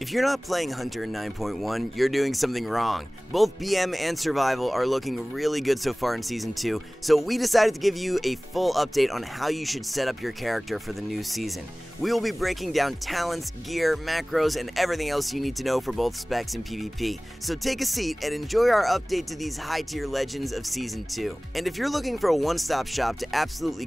If you're not playing Hunter in 9.1, you're doing something wrong. Both BM and Survival are looking really good so far in Season 2, so we decided to give you a full update on how you should set up your character for the new season. We will be breaking down talents, gear, macros, and everything else you need to know for both specs and PvP. So take a seat and enjoy our update to these high tier legends of Season 2. And if you're looking for a one stop shop to absolutely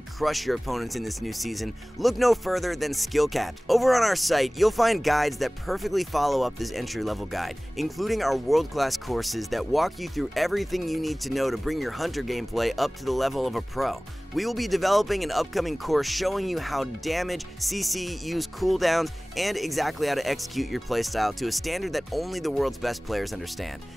crush your opponents in this new season, look no further than Skillcapped. Over on our site, you'll find guides that perfectly follow up this entry level guide, including our world class courses that walk you through everything you need to know to bring your Hunter gameplay up to the level of a pro. We will be developing an upcoming course showing you how to damage, CC, use cooldowns, and exactly how to execute your playstyle to a standard that only the world's best players understand.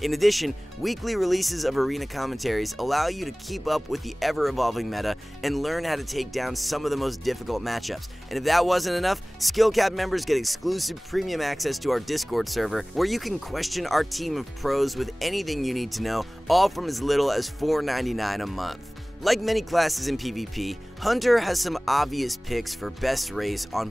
In addition, weekly releases of arena commentaries allow you to keep up with the ever evolving meta and learn how to take down some of the most difficult matchups. And if that wasn't enough, SkillCap members get exclusive premium access to our Discord server where you can question our team of pros with anything you need to know, all from as little as $4.99 a month. Like many classes in PvP, Hunter has some obvious picks for best race on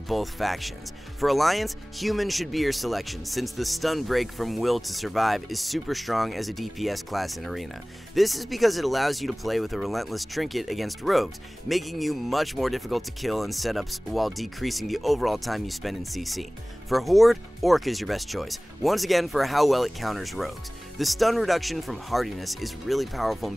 both factions. For Alliance, Human should be your selection since the stun break from Will to Survive is super strong as a DPS class in Arena. This is because it allows you to play with a relentless trinket against rogues, making you much more difficult to kill in setups while decreasing the overall time you spend in CC. For Horde, Orc is your best choice, once again for how well it counters rogues. The stun reduction from hardiness is really powerful in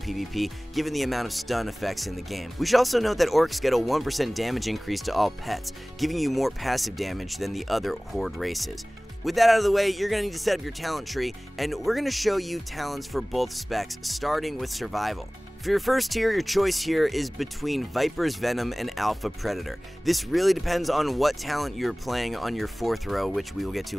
PvP given the amount of stun effects in the game. We should also note that orcs get a 1% damage increase to all pets, giving you more passive damage than the other horde races. With that out of the way, you're going to need to set up your talent tree, and we're going to show you talents for both specs, starting with survival. For your first tier, your choice here is between Viper's Venom and Alpha Predator. This really depends on what talent you're playing on your fourth row, which we will get to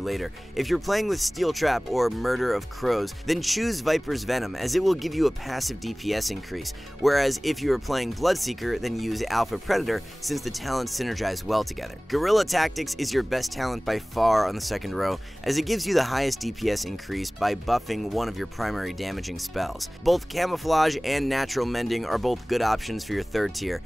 later. If you're playing with Steel Trap or Murder of Crows, then choose Viper's Venom, as it will give you a passive DPS increase, whereas if you are playing Bloodseeker, then use Alpha Predator, since the talents synergize well together. Guerrilla Tactics is your best talent by far on the second row, as it gives you the highest DPS increase by buffing one of your primary damaging spells. Both Camouflage and Natural Natural Mending are both good options for your third tier.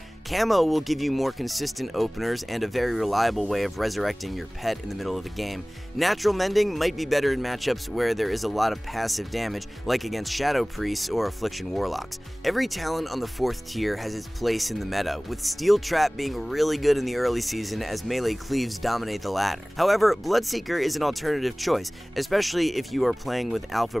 Camo will give you more consistent openers and a very reliable way of resurrecting your pet in the middle of the game. Natural Mending might be better in matchups where there is a lot of passive damage, like against Shadow Priests or Affliction Warlocks. Every talent on the fourth tier has its place in the meta, with Steel Trap being really good in the early season as melee cleaves dominate the latter. However, Bloodseeker is an alternative choice, especially if you are playing with Alpha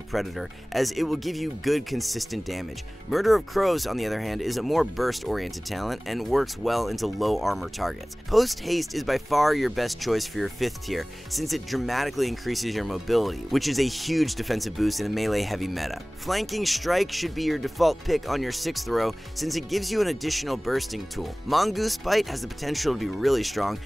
Predator, as it will give you good consistent damage. Murder of Crows, on the other hand, is a more burst-oriented talent and works well into low armor targets. Post Haste is by far your best choice for your 5th tier, since it dramatically increases your mobility, which is a huge defensive boost in a melee heavy meta. Flanking Strike should be your default pick on your 6th row, since it gives you an additional bursting tool. Mongoose Bite has the potential to be really strong,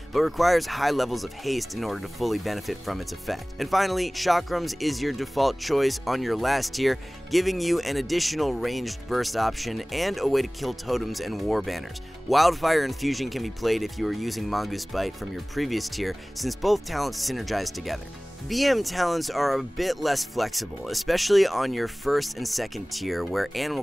but requires high levels of haste in order to fully benefit from its effect. And finally, Chakrams is your default choice on your last tier, giving you an additional ranged burst option and a way to kill totems and war banners. Wildfire and Fusion can be played if you are using Mongoose Bite from your previous tier, since both talents synergize together. BM talents are a bit less flexible, especially on your first and second tier, where Animal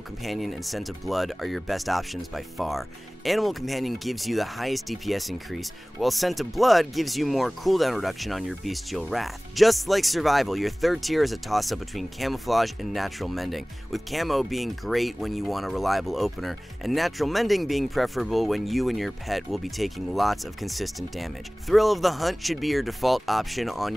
Companion and Scent of Blood are your best options by far, Animal Companion gives you the highest DPS increase, while Scent of Blood gives you more cooldown reduction on your Bestial Wrath. Just like Survival, your third tier is a toss-up between Camouflage and Natural Mending, with Camo being great when you want a reliable opener, and Natural Mending being preferable when you and your pet will be taking lots of consistent damage. Thrill of the Hunt should be your default option on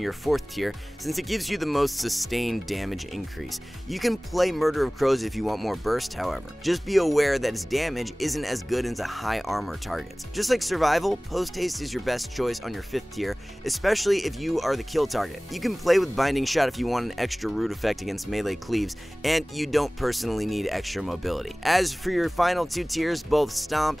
your fourth tier, since it gives you the most sustained damage increase. You can play Murder of Crows if you want more burst, however. Just be aware that its damage isn't as good as a high armor targets. Just like survival, post haste is your best choice on your 5th tier, especially if you are the kill target. You can play with binding shot if you want an extra root effect against melee cleaves, and you don't personally need extra mobility. As for your final two tiers, both stomp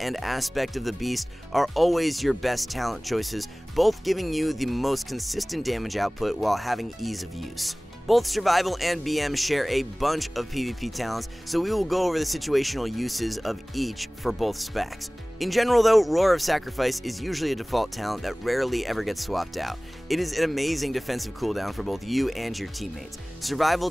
and aspect of the beast are always your best talent choices, both giving you the most consistent damage output while having ease of use. Both Survival and BM share a bunch of PvP talents, so we will go over the situational uses of each for both specs. In general though, Roar of Sacrifice is usually a default talent that rarely ever gets swapped out. It is an amazing defensive cooldown for both you and your teammates. Survival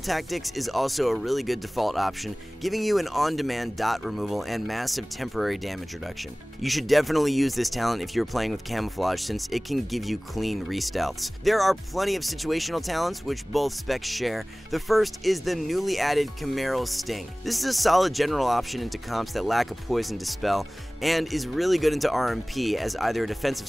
Tactics is also a really good default option, giving you an on-demand dot removal and massive temporary damage reduction. You should definitely use this talent if you're playing with Camouflage since it can give you clean re-stealths. There are plenty of situational talents which both specs share. The first is the newly added Chimaeral Sting. This is a solid general option into comps that lack a poison dispel and is really good into RMP as either a defensive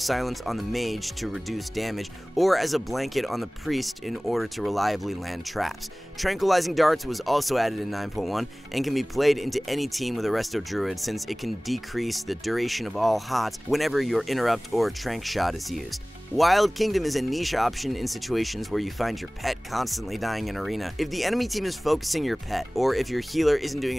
silence on the mage to reduce damage or as a blanket on the priest in order to reliably land traps. Tranquilizing Darts was also added in 9.1 and can be played into any team with a Resto Druid since it can decrease the duration of all hots whenever your interrupt or tranq shot is used. Wild Kingdom is a niche option in situations where you find your pet constantly dying in arena. If the enemy team is focusing your pet, or if your healer isn't doing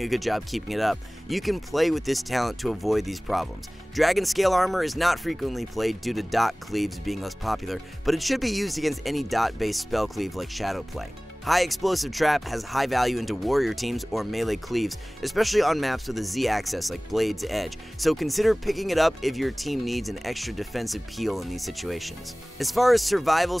a good job keeping it up, you can play with this talent to avoid these problems. Dragon Scale Armor is not frequently played due to dot cleaves being less popular, but it should be used against any dot-based spell cleave like Shadow Play. High Explosive Trap has high value into warrior teams or melee cleaves, especially on maps with a Z axis like Blade's Edge, so consider picking it up if your team needs an extra defensive peel in these situations. As far as survival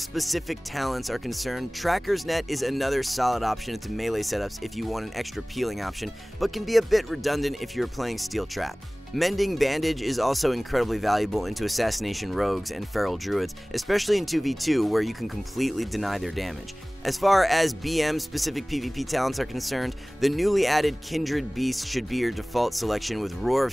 specific talents are concerned, Tracker's Net is another solid option into melee setups if you want an extra peeling option, but can be a bit redundant if you're playing Steel Trap. Mending Bandage is also incredibly valuable into Assassination Rogues and Feral Druids, especially in 2v2 where you can completely deny their damage. As far as BM specific PvP talents are concerned, the newly added Kindred Beast should be your default selection with Roar of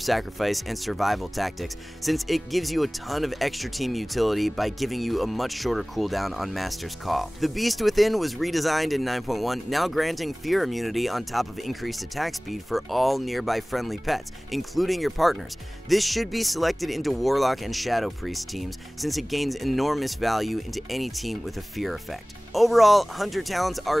Sacrifice and Survival Tactics, since it gives you a ton of extra team utility by giving you a much shorter cooldown on Master's Call. The Beast Within was redesigned in 9.1, now granting fear immunity on top of increased attack speed for all nearby friendly pets, including your partners. This should be selected into Warlock and Shadow Priest teams, since it gains enormous value into any team with a fear effect. Overall, Hunter talents are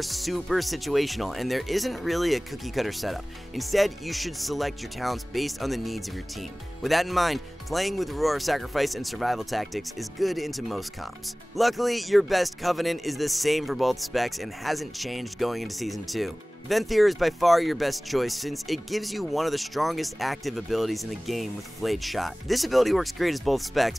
super situational and there isn't really a cookie cutter setup. Instead, you should select your talents based on the needs of your team. With that in mind, playing with Roar of Sacrifice and Survival Tactics is good into most comps. Luckily, your best Covenant is the same for both specs and hasn't changed going into Season 2. Venthyr is by far your best choice since it gives you one of the strongest active abilities in the game with Flayed Shot. This ability works great as both specs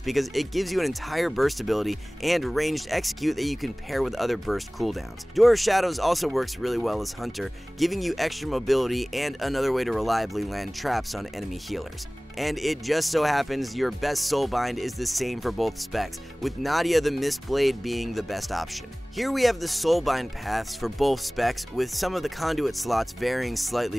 because it gives you an entire burst ability and ranged execute that you can pair with other burst cooldowns. Door of Shadows also works really well as Hunter, giving you extra mobility and another way to reliably land traps on enemy healers and it just so happens your best soulbind is the same for both specs, with Nadjia the Mistblade being the best option. Here we have the soulbind paths for both specs, with some of the conduit slots varying slightly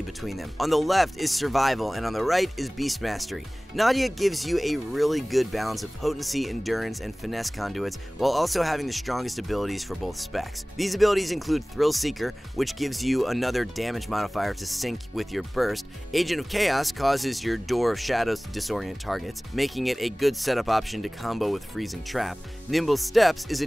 between them. On the left is survival, and on the right is beast mastery. Nadjia gives you a really good balance of potency, endurance, and finesse conduits, while also having the strongest abilities for both specs. These abilities include Thrill Seeker, which gives you another damage modifier to sync with your burst. Agent of Chaos causes your Door of Shadows to disorient targets, making it a good setup option to combo with Freezing Trap. Nimble Steps is a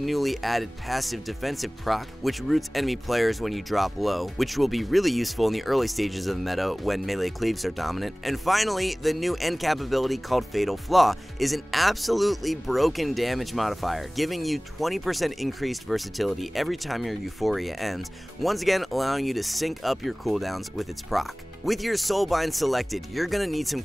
newly added passive defensive proc, which roots enemy players when you drop low, which will be really useful in the early stages of the meta when melee cleaves are dominant. And finally, the new end capability ability called Fatal Flaw is an absolutely broken damage modifier, giving you 20% increased versatility every time your Euphoria ends, once again allowing you to sync up your cooldowns with its proc. With your Soulbind selected, you're gonna need some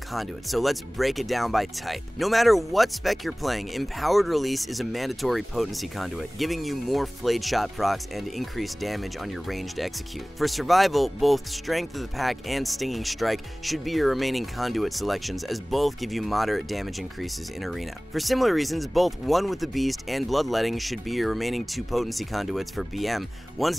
conduits, so let's break it down by type. No matter what spec you're playing, Empowered Release is a mandatory potency conduit, giving you more flayed shot procs and increased damage on your ranged execute. For survival, both Strength of the Pack and Stinging Strike should be your remaining conduit selections, as both give you moderate damage increases in Arena. For similar reasons, both One with the Beast and Bloodletting should be your remaining two potency conduits for BM, once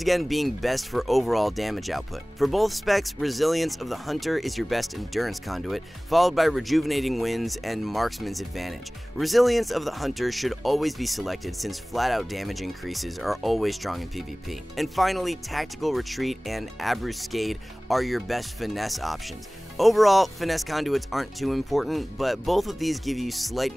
again being best for overall damage output. For both specs, Resilience of the Hunter is your best endurance conduit, followed by Rejuvenating Winds and Marksman's Advantage. Resilience of the Hunter should always be selected since flat out damage increases are always strong in PvP. And finally, Tactical Retreat and Ambuscade are your best finesse options. Overall, finesse conduits aren't too important, but both of these give you slight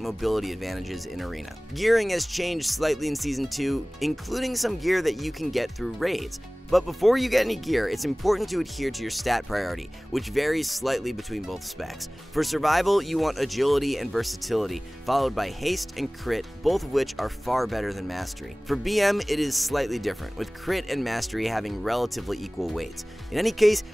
mobility advantages in Arena. Gearing has changed slightly in Season 2, including some gear that you can get through raids. But before you get any gear, it's important to adhere to your stat priority, which varies slightly between both specs. For survival, you want agility and versatility, followed by haste and crit, both of which are far better than mastery. For BM, it is slightly different, with crit and mastery having relatively equal weights. In any case,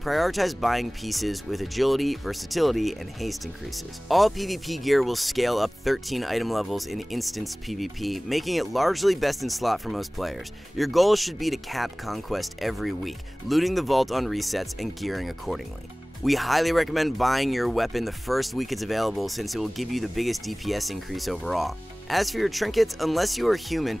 prioritize buying pieces with agility, versatility, and haste increases. All PvP gear will scale up 13 item levels in instance PvP, making it largely best in slot for most players. Your goal should be to cap conquest every week, looting the vault on resets and gearing accordingly. We highly recommend buying your weapon the first week it's available since it will give you the biggest DPS increase overall. As for your trinkets, unless you are human,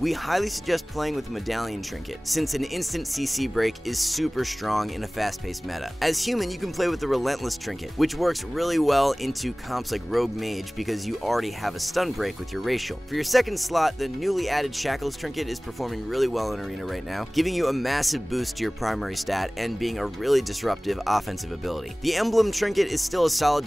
we highly suggest playing with a Medallion trinket, since an instant CC break is super strong in a fast-paced meta. As human, you can play with the Relentless trinket, which works really well into comps like Rogue Mage because you already have a stun break with your racial. For your second slot, the newly added Shackles trinket is performing really well in Arena right now, giving you a massive boost to your primary stat and being a really disruptive offensive ability. The Emblem trinket is still a solid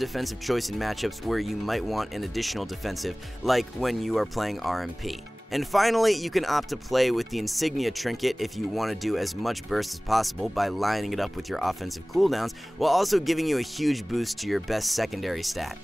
defensive choice in matchups where you might want an additional defensive, like when you you are playing RMP. And finally, you can opt to play with the Insignia Trinket if you want to do as much burst as possible by lining it up with your offensive cooldowns, while also giving you a huge boost to your best secondary stat.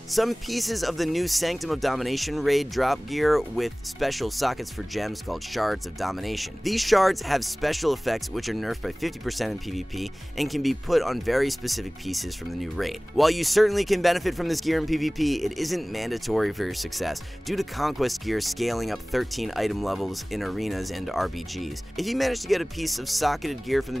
Some pieces of the new Sanctum of Domination raid drop gear with special sockets for gems called Shards of Domination. These shards have special effects which are nerfed by 50% in PvP and can be put on very specific pieces from the new raid. While you certainly can benefit from this gear in PvP, it isn't mandatory for your success due to Conquest gear scaling up 13 item levels in arenas and RBGs. If you manage to get a piece of socketed gear from the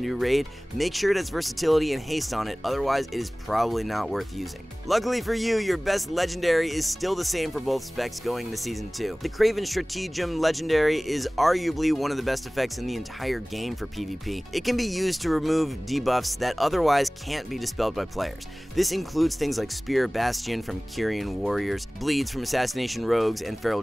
new raid, make sure it has versatility and haste on it, otherwise it is probably not worth using. Luckily for you, your best legendary is still the same for both specs going into Season 2. The Craven Stratagem legendary is arguably one of the best effects in the entire game for PvP. It can be used to remove debuffs that otherwise can't be dispelled by players. This includes things like Spear Bastion from Kyrian Warriors, Bleeds from Assassination Rogues and Feral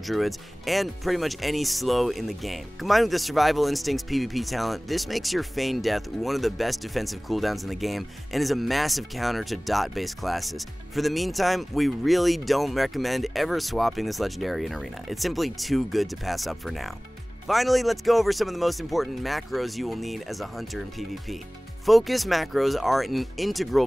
Druids, and pretty much any slow in the game. Combined with the Survival Instincts PvP talent, this makes your Feign Death one of the best defensive cooldowns in the game and is a massive counter to dot-based classes. For the meantime, we really don't recommend ever swapping this legendary in Arena. It's simply too good to pass up for now. Finally, let's go over some of the most important macros you will need as a hunter in PvP. Focus macros are an integral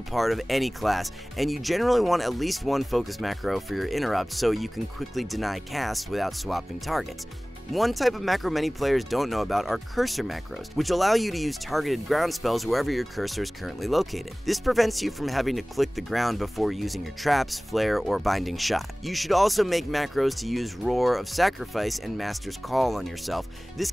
part of any class, and you generally want at least one focus macro for your interrupt so you can quickly deny casts without swapping targets. One type of macro many players don't know about are cursor macros, which allow you to use targeted ground spells wherever your cursor is currently located. This prevents you from having to click the ground before using your traps, flare, or binding shot. You should also make macros to use Roar of Sacrifice and Master's Call on yourself. This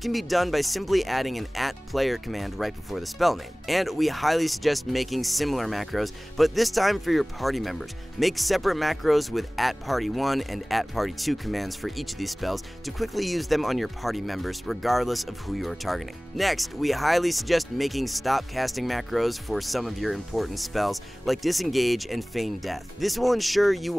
can be done by simply adding an at player command right before the spell name. And we highly suggest making similar macros, but this time for your party members. Make separate macros with at party 1 and at party 2 commands for each of these spells to quickly use them on your party members, regardless of who you are targeting. Next, we highly suggest making stop casting macros for some of your important spells, like Disengage and Feign Death. This will ensure you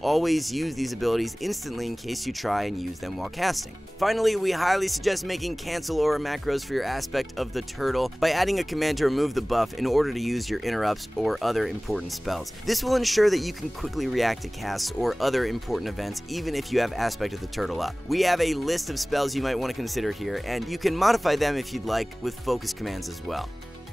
always use these abilities instantly in case you try and use them while casting. Finally, we highly suggest making cancel aura macros for your aspect of the turtle by adding a command to remove the buff in order to use your interrupts or other important spells. This will ensure that you can quickly react to casts or other important events even if you have aspect of the turtle up. We have a list of spells you might want to consider here and you can modify them if you'd like with focus commands as well.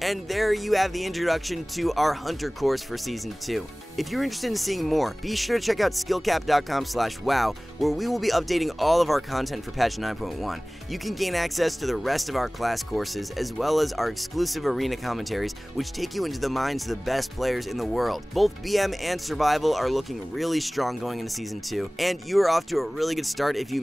And there you have the introduction to our Hunter course for Season 2. If you're interested in seeing more, be sure to check out skill-capped.com slash wow, where we will be updating all of our content for patch 9.1. You can gain access to the rest of our class courses, as well as our exclusive arena commentaries, which take you into the minds of the best players in the world. Both BM and Survival are looking really strong going into Season 2, and you are off to a really good start if you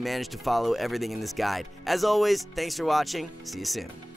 manage to follow everything in this guide. As always, thanks for watching, see you soon.